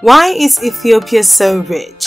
Why is Ethiopia so rich?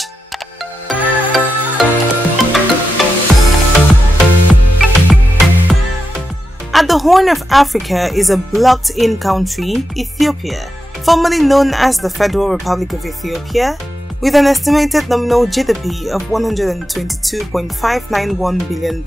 At the Horn of Africa is a blocked-in country, Ethiopia, formerly known as the Federal Republic of Ethiopia, with an estimated nominal GDP of $122.591 billion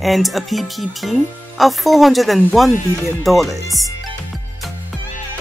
and a PPP of $401 billion.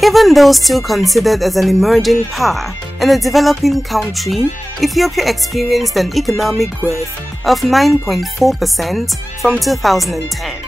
Even though still considered as an emerging power and a developing country, Ethiopia experienced an economic growth of 9.4% from 2010.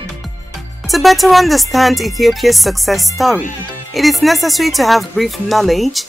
To better understand Ethiopia's success story, it is necessary to have brief knowledge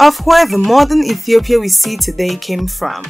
of where the modern Ethiopia we see today came from.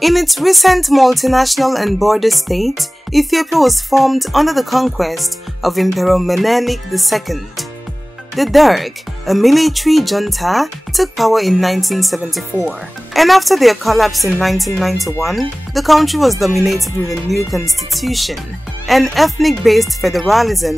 In its recent multinational and border state, Ethiopia was formed under the conquest of Emperor Menelik II. The Derg, a military junta, took power in 1974, and after their collapse in 1991, the country was dominated with a new constitution and ethnic-based federalism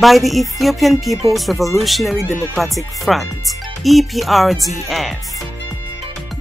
by the Ethiopian People's Revolutionary Democratic Front EPRDF.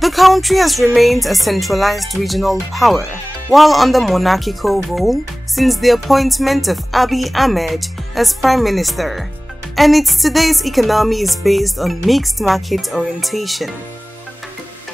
The country has remained a centralized regional power while under monarchical rule since the appointment of Abiy Ahmed as Prime Minister, and its today's economy is based on mixed market orientation.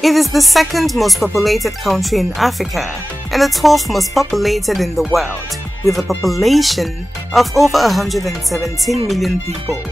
It is the second most populated country in Africa and the 12th most populated in the world, with a population of over 117 million people.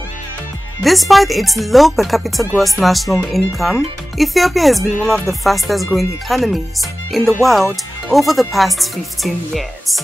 Despite its low per capita gross national income, Ethiopia has been one of the fastest growing economies in the world over the past 15 years.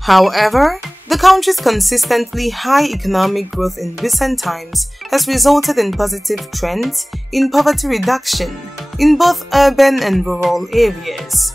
However, the country's consistently high economic growth in recent times has resulted in positive trends in poverty reduction in both urban and rural areas.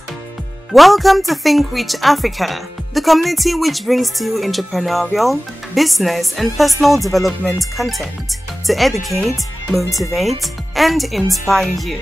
Welcome to Think Rich Africa, the community which brings to you entrepreneurial, business, and personal development content to educate, motivate, and inspire you.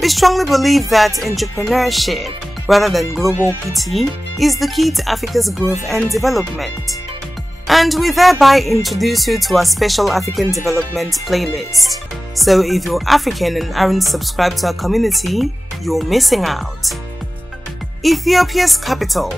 We strongly believe that entrepreneurship, rather than global PT, is the key to Africa's growth and development. And we thereby introduce you to our special African development playlist. So if you're African and aren't subscribed to our community, you're missing out. Ethiopia's capital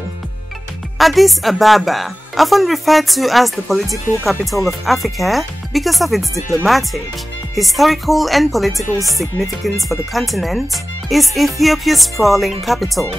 Addis Ababa, often referred to as the political capital of Africa because of its diplomatic, historical and political significance for the continent, is Ethiopia's sprawling capital,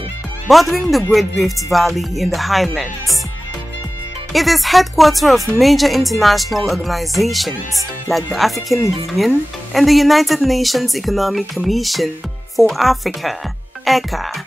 bordering the Great Rift Valley in the highlands. It is headquarters of major international organizations like the African Union and the United Nations Economic Commission for Africa, ECA.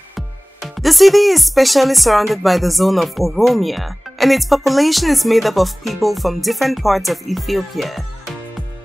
The city is specially surrounded by the zone of Oromia, and its population is made up of people from different parts of Ethiopia.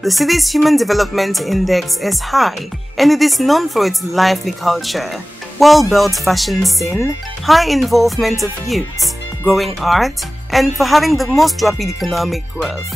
The city's Human Development Index is high, and it is known for its lively culture, well-built fashion scene, high involvement of youths, growing art, and for having the most rapid economic growth.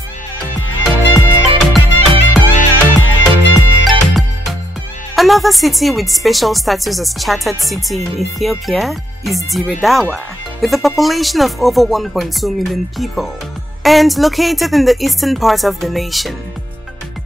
Another city with special status as chartered city in Ethiopia is Dire Dawa, with a population of over 1.2 million people and located in the eastern part of the nation.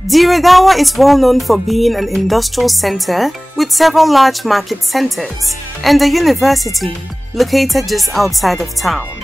Dire Dawa is well known for being an industrial center with several large market centers and a university located just outside of town.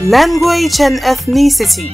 Language and ethnicity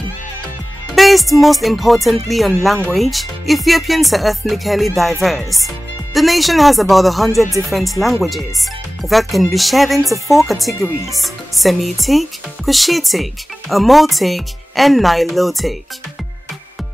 Based most importantly on language, Ethiopians are ethnically diverse. The nation has about 100 different languages that can be shared into four categories Semitic, Cushitic, Omotic, and Nilotic.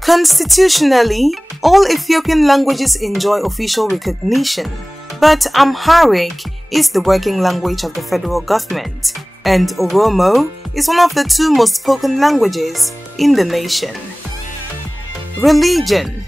Constitutionally, all Ethiopian languages enjoy official recognition, but Amharic is the working language of the federal government, and Oromo is one of the two most spoken languages in the nation. Religion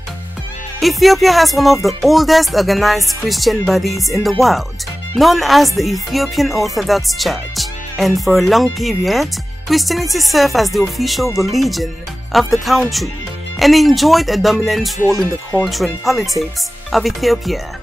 Ethiopia has one of the oldest organized Christian bodies in the world, known as the Ethiopian Orthodox Church, and for a long period, Christianity served as the official religion of the country and enjoyed a dominant role in the culture and politics of Ethiopia.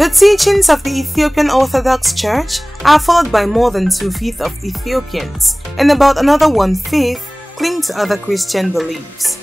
The teachings of the Ethiopian Orthodox Church are followed by more than two-fifths of Ethiopians, and about another one-fifth cling to other Christian beliefs.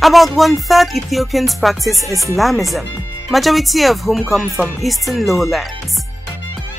About one-third Ethiopians practice Islamism, majority of whom come from eastern lowlands.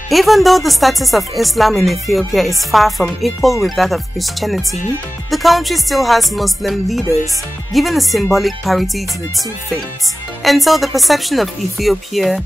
Even though the status of Islam in Ethiopia is far from equal with that of Christianity, the country still has Muslim leaders, giving a symbolic parity to the two faiths, and so the perception of Ethiopia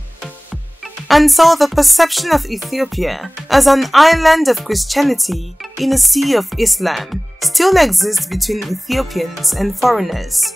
and so the perception of Ethiopia as an island of Christianity in a sea of Islam still exists between Ethiopians and foreigners.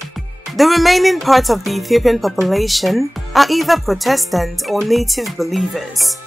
The remaining part of the Ethiopian population are either Protestant or native believers.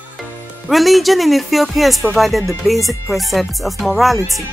Religion in Ethiopia has provided the basic precepts of morality,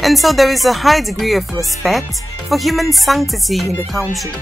and so there is a high degree of respect for human sanctity in the country.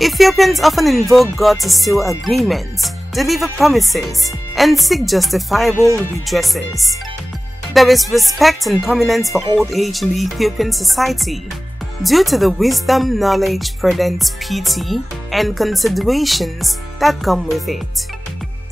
Ethiopians often invoke God to seal agreements, deliver promises, and seek justifiable redresses. There is respect and prominence for old age in the Ethiopian society due to the wisdom, knowledge, prudence, piety, and considerations that come with it.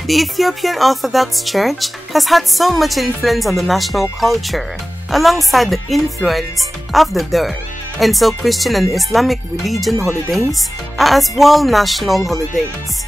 The Ethiopian Orthodox Church has had so much influence on the national culture, alongside the influence of the Derg, and so Christian and Islamic religion holidays are as well national holidays.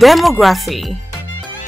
Demography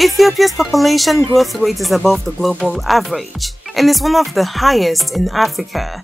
Ethiopia's population growth rate is above the global average and is one of the highest in Africa,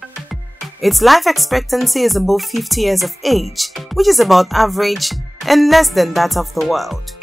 its life expectancy is above 50 years of age, which is about average and less than that of the world.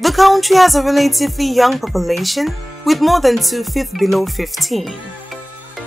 The country has a relatively young population with more than two-fifths below 15.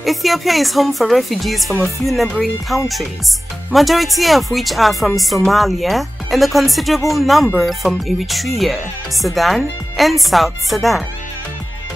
Ethiopia is home for refugees from a few neighboring countries, majority of which are from Somalia and a considerable number from Eritrea, Sudan, and South Sudan.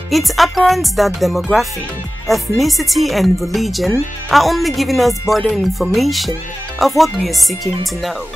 It's apparent that demography, ethnicity, and religion are only giving us border information of what we are seeking to know.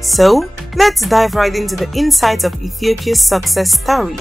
So, let's dive right into the insights of Ethiopia's success story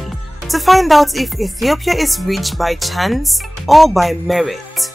to find out if Ethiopia is rich by chance or by merit.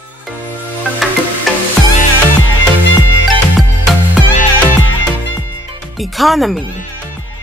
Economy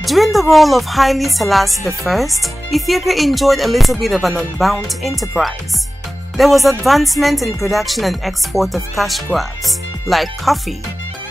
During the rule of Haile Selassie I, Ethiopia enjoyed a little bit of an unbound enterprise. There was advancement in production and export of cash crops, like coffee,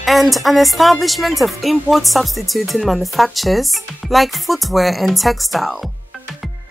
and an establishment of import substituting manufactures like footwear and textile.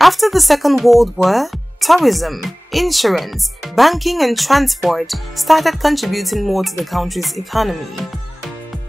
After the Second World War, tourism, insurance, banking and transport started contributing more to the country's economy.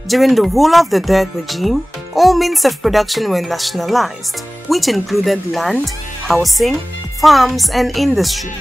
During the rule of the Derg regime, all means of production were nationalized, which included land, housing, farms, and industry.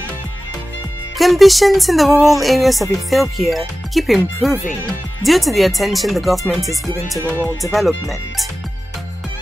Conditions in the rural areas of Ethiopia keep improving due to the attention the government is giving to rural development.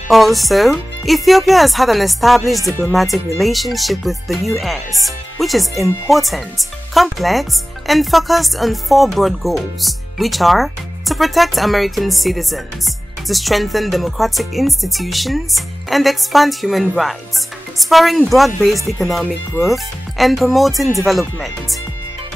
Also, Ethiopia has had an established diplomatic relationship with the US, which is important, complex, and focused on four broad goals, which are protect American citizens, to strengthen democratic institutions and expand human rights, spurring broad-based economic growth and promoting development,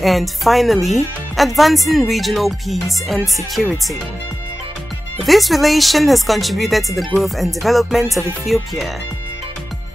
and finally, advancing regional peace and security. This relation has contributed to the growth and development of Ethiopia.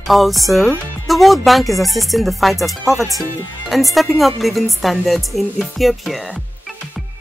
Also, the World Bank is assisting the fight of poverty and stepping up living standards in Ethiopia.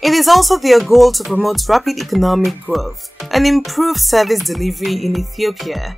It is also their goal to promote rapid economic growth and improve service delivery in Ethiopia.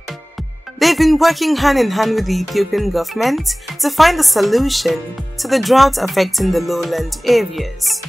They've been working hand in hand with the Ethiopian government to find a solution to the drought affecting the lowland areas.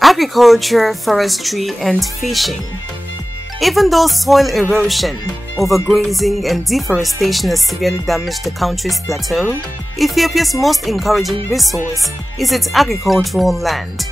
Agriculture, forestry, and fishing. Even though soil erosion, overgrazing, and deforestation has severely damaged the country's plateau, Ethiopia's most encouraging resource is its agricultural land.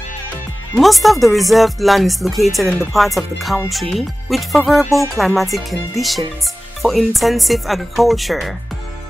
Most of the reserved land is located in the part of the country with favorable climatic conditions for intensive agriculture.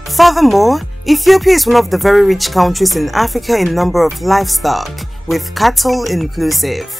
Furthermore, Ethiopia is one of the very rich countries in Africa in number of livestock, with cattle inclusive.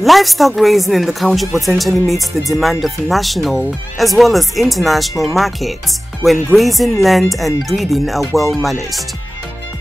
Livestock raising in the country potentially meets the demand of national as well as international markets when grazing land and breeding are well managed.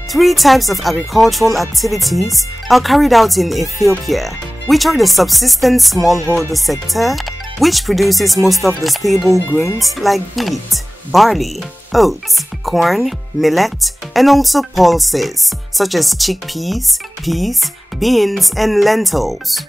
Three types of agricultural activities are carried out in Ethiopia, which are the subsistence smallholder sector, which produces most of the stable grains like wheat, barley, oats, corn, millet, and also pulses such as chickpeas, peas, beans, and lentils.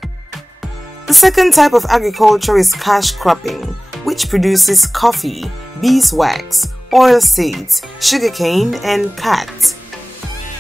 The second type of agriculture is cash cropping, which produces coffee, beeswax, oil seeds, sugarcane, and khat.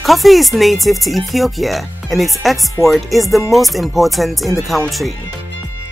Coffee is native to Ethiopia and its export is the most important in the country.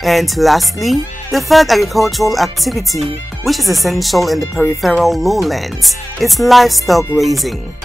And lastly, the third agricultural activity, which is essential in the peripheral lowlands, is livestock raising.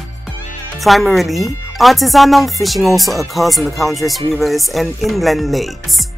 Primarily, artisanal fishing also occurs in the country's rivers and inland lakes.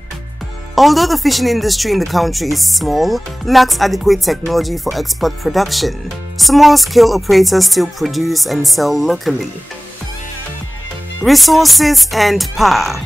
Although the fishing industry in the country is small, lacks adequate technology for export production, small-scale operators still produce and sell locally. Resources and power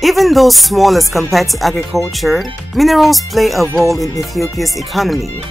Even though small as compared to agriculture, minerals play a role in Ethiopia's economy.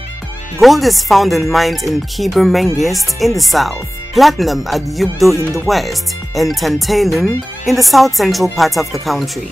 Gold is found in mines in Kibre Mengist in the south, platinum at Yubdo in the west, and tantalum in the south-central part of the country.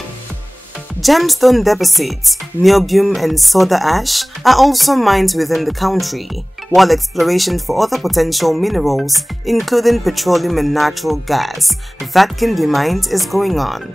Gemstone deposits, niobium and soda ash are also mined within the country, while exploration for other potential minerals, including petroleum and natural gas, that can be mined is going on.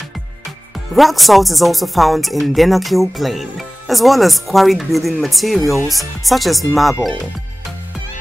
Rock salt is also found in Denakil Plain, as well as quarried building materials such as marble.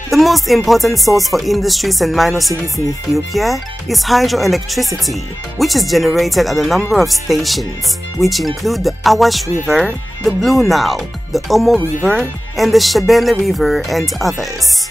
The most important source for industries and minor cities in Ethiopia is hydroelectricity, which is generated at a number of stations, which include the Awash River, the Blue Nile, the Omo River, and the Shebele River and others.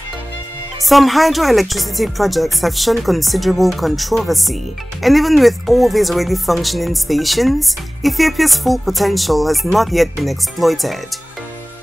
Some hydroelectricity projects have shown considerable controversy, and even with all these already functioning stations, Ethiopia's full potential has not yet been exploited.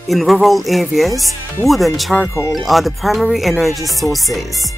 In rural areas, wood and charcoal are the primary energy sources.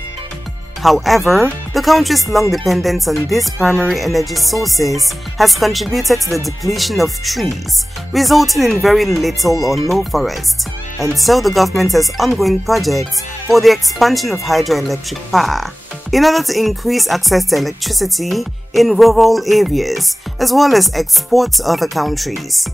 However, the country's long dependence on these primary energy sources has contributed to the depletion of trees, resulting in very little or no forest, and so the government has ongoing projects for the expansion of hydroelectric power in order to increase access to electricity in rural areas as well as export to other countries.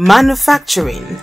Manufacturing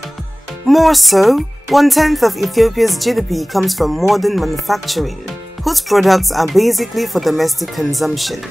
More so, one-tenth of Ethiopia's GDP comes from modern manufacturing, whose products are basically for domestic consumption.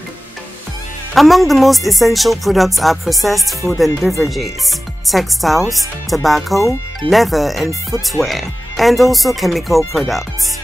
Among the most essential products are processed food and beverages, textiles, tobacco, leather and footwear, and also chemical products.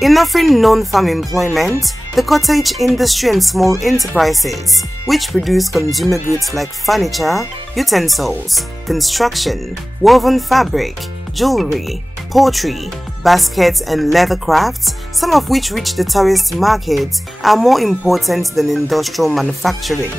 In offering non-farm employment, the cottage industry and small enterprises, which produce consumer goods like furniture, utensils, construction, woven fabric, jewelry, pottery, baskets and leather crafts, some of which reach the tourist market, are more important than industrial manufacturing.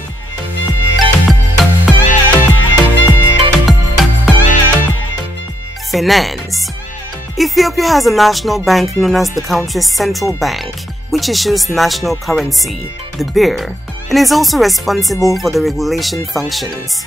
Finance Ethiopia has a national bank known as the country's central bank, which issues national currency, the birr, and is also responsible for the regulation functions.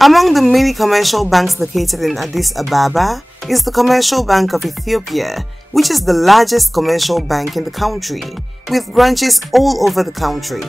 Among the many commercial banks located in Addis Ababa is the Commercial Bank of Ethiopia, which is the largest commercial bank in the country, with branches all over the country.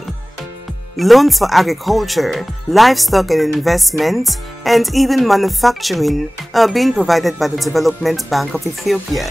Loans for agriculture, livestock and investment, and even manufacturing are being provided by the Development Bank of Ethiopia.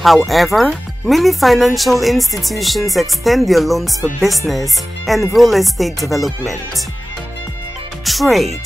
However, many financial institutions extend their loans for business and real estate development. Trade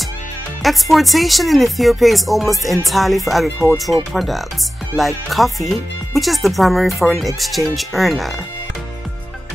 Exportation in Ethiopia is almost entirely for agricultural products like coffee, which is the primary foreign exchange earner.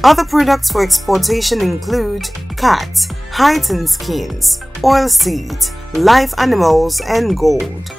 Other products for exportation include khat, hides and skins, oil seeds, live animals, and gold.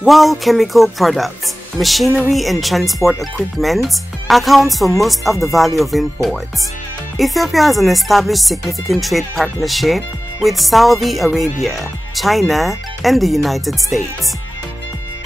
While chemical products, machinery and transport equipment accounts for most of the value of imports. Ethiopia has an established significant trade partnership with Saudi Arabia, China, and the United States.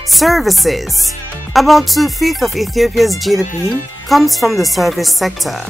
Services About two-fifths of Ethiopia's GDP comes from the service sector.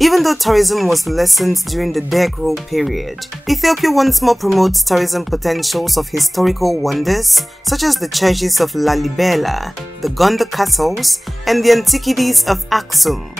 Even though tourism was lessened during the Derg rule period, Ethiopia once more promotes tourism potentials of historical wonders such as the churches of Lalibela, the Gondar castles, and the antiquities of Aksum.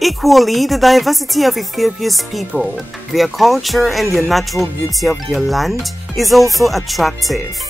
Equally, the diversity of Ethiopia's people, their culture and the natural beauty of their land is also attractive.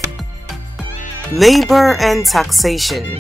Labor and taxation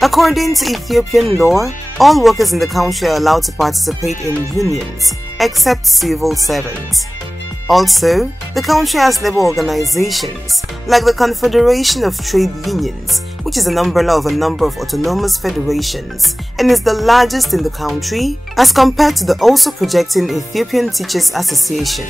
According to Ethiopian law, all workers in the country are allowed to participate in unions, except civil servants. Also, the country has labor organizations like the Confederation of Trade Unions, which is an umbrella of a number of autonomous federations and is the largest in the country as compared to the also projecting Ethiopian Teachers Association.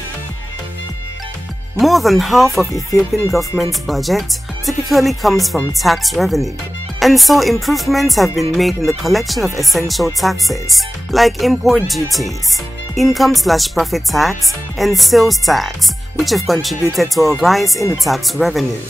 More than half of Ethiopian government's budget typically comes from tax revenue, and so improvements have been made in the collection of essential taxes like import duties, income slash profit tax, and sales tax, which have contributed to a rise in the tax revenue.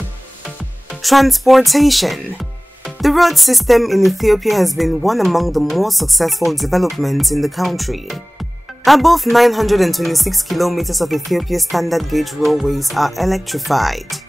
Transportation The road system in Ethiopia has been one among the more successful developments in the country. Above 926 kilometers of Ethiopia's standard gauge railways are electrified.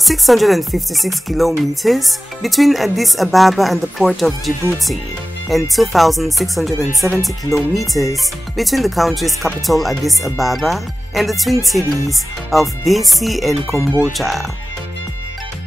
656 kilometers between Addis Ababa and the port of Djibouti and 2,670 kilometers between the country's capital Addis Ababa and the twin cities of Dessie and Kombolcha.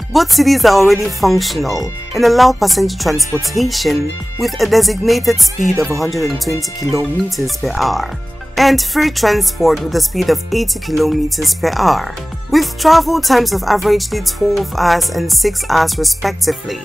Both cities are already functional and allow passenger transportation with a designated speed of 120 kilometers per hour and free transport with a speed of 80 kilometers per hour, with travel times of averagely 12 hours and 6 hours respectively.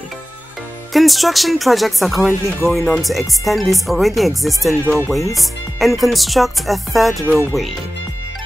Construction projects are currently going on to extend these already existing railways and construct a third railway.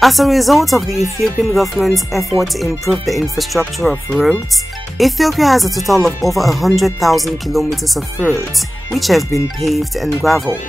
As a result of the Ethiopian government's effort to improve the infrastructure of roads, Ethiopia has a total of over 100,000 kilometers of roads which have been paved and graveled.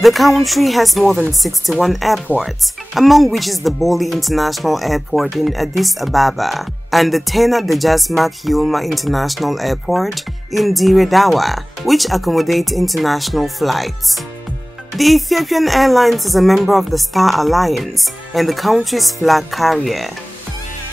The country has more than 61 airports, among which is the Bole International Airport in Addis Ababa and the Tena Dejasmak Yilma International Airport in Dire Dawa, which accommodate international flights. The Ethiopian Airlines is a member of the Star Alliance and the country's flag carrier.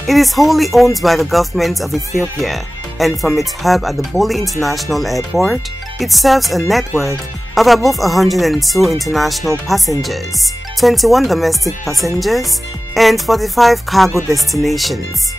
It is wholly owned by the government of Ethiopia and from its hub at the Bole International Airport, it serves a network of above 102 international passengers, 21 domestic passengers, and 45 cargo destinations.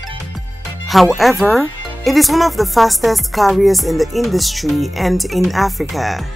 However, it is one of the fastest carriers in the industry and in Africa.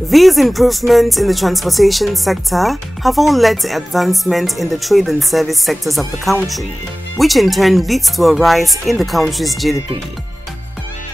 These improvements in the transportation sector have all led to advancement in the trade and service sectors of the country, which in turn leads to a rise in the country's GDP.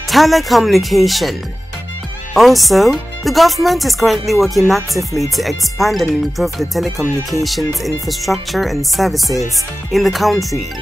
Telecommunication Also, the government is currently working actively to expand and improve the telecommunications infrastructure and services in the country,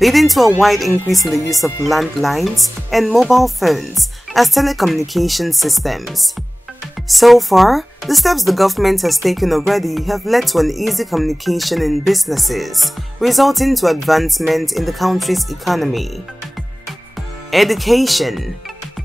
leading to a wide increase in the use of landlines and mobile phones as telecommunication systems. So far, the steps the government has taken already have led to an easy communication in businesses, resulting to advancement in the country's economy. Education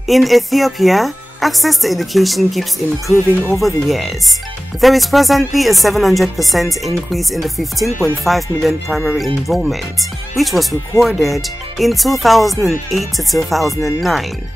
In Ethiopia, Access to education keeps improving over the years. There is presently a 700% increase in the 15.5 million primary enrollment, which was recorded in 2008 to 2009.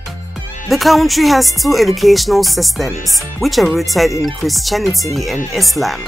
The country has two educational systems, which are rooted in Christianity and Islam.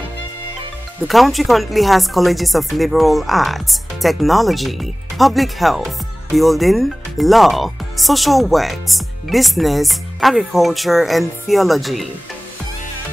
The country currently has colleges of liberal arts, technology, public health, building, law, social works, business, agriculture, and theology.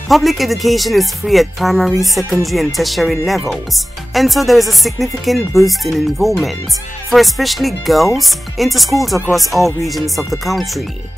Public education is free at primary, secondary, and tertiary levels, and so there is a significant boost in enrollment for especially girls into schools across all regions of the country.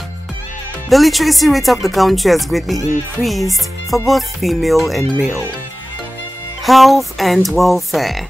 The literacy rate of the country has greatly increased for both female and male. Health and welfare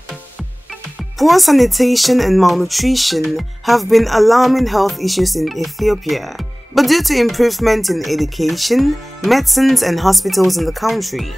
Poor sanitation and malnutrition have been alarming health issues in Ethiopia, but due to improvement in education, medicines and hospitals in the country,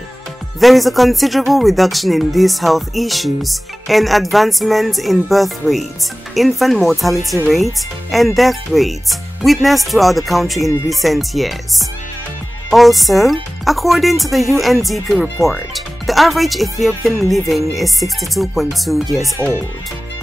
there is a considerable reduction in these health issues and advancement in birth rate, infant mortality rate, and death rates witnessed throughout the country in recent years. Also, according to the UNDP report, the average Ethiopian living is 62.2 years old.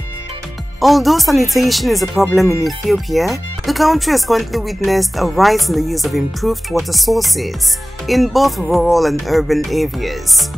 Although sanitation is a problem in Ethiopia, the country has currently witnessed a rise in the use of improved water sources in both rural and urban areas.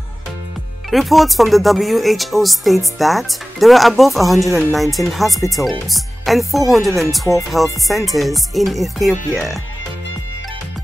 Reports from the WHO states that there are above 119 hospitals and 412 health centers in Ethiopia.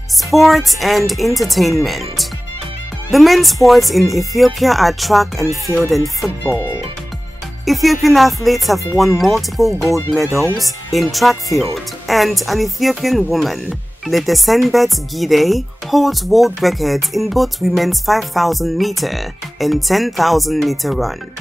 Sports and entertainment The main sports in Ethiopia are track and field and football. Ethiopian athletes have won multiple gold medals in track field and an Ethiopian woman, Letesenbet Gidey, holds world records in both women's 5,000 meter and 10,000 meter run.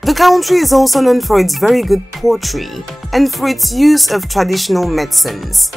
The country is also known for its very good poultry and for its use of traditional medicines.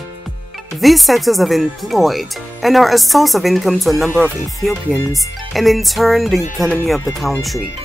These sectors have employed and are a source of income to a number of Ethiopians and in turn the economy of the country.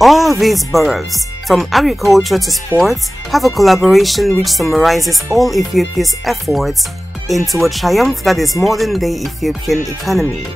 All of these boroughs, from agriculture to sports, have a collaboration which summarizes all Ethiopia's efforts into a triumph that is modern-day Ethiopian economy.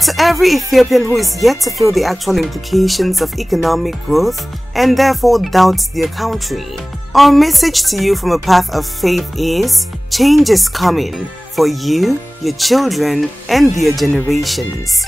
To every Ethiopian who is yet to feel the actual implications of economic growth and therefore doubts their country, our message to you from a path of faith is change is coming for you, your children, and their generations.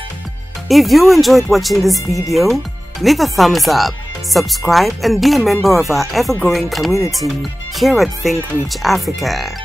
If you enjoyed watching this video, Leave a thumbs up, subscribe and be a member of our ever-growing community here at Think Africa.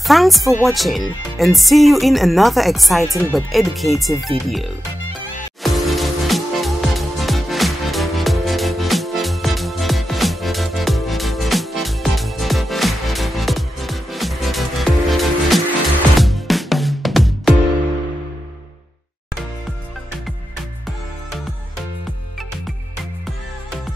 Thanks for watching and see you in another exciting but educative video.